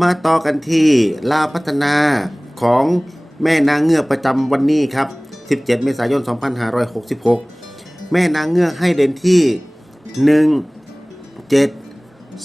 มาต่อกันที่ลาพัฒนาของแม่นางเงือกประจำวันนี้ครับ 17 เมษายน 2566 แม่นางเงือกให้เด่นที่ 1 7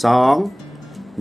2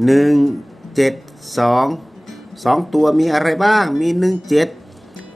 1 7 2 2 ตัวมีอะไรบ้าง มี 1 7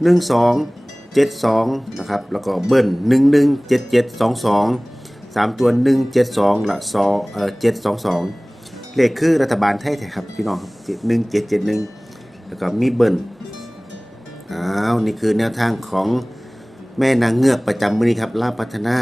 1 2 7 2 นะครับ แล้วก็เบิ้ล1 1 7 7 2 2 3 ตัว 1 7 2 ละ2เอ่อ7 2 2 เลขคือรัฐบาลไทยแท้ครับพี่น้องครับหนึ่งเจ็ดเจ็ดหนึ่งแล้วก็มีเบิ้ลอ้าวนี่คือแนวทางของแม่นางเงือกประจำมือนี้ครับลาบพัฒนา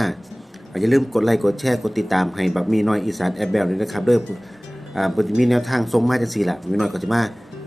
อย่าลืมกดไลค์กดแชร์กดติดตามให้บักมีน้อยอีสานแอบแบลด้วยนะครับเด้ออ่าเพิ่นจะมีแนวทางทรงมาจังซี่ละมีน้อยก็จะมา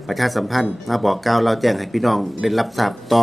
ประชาสัมพันธ์มาบอกกล่าวเราแจ้งให้พี่น้องได้รับทราบต่อ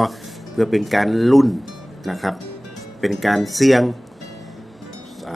เพื่อเป็นการรุ่นนะครับ เป็นการเสี่ยง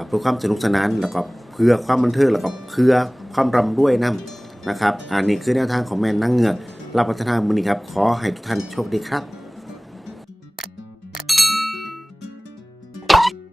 เพื่อความสนุกสนานแล้วก็เพื่อความบันเทิงแล้วก็เพื่อ ความรำด้วยนํนะครับอันนี้คือแนวทางของแม่นางเงือกรับพัฒนามือนี้ครับ ขอให้ทุกท่านโชคดีครับ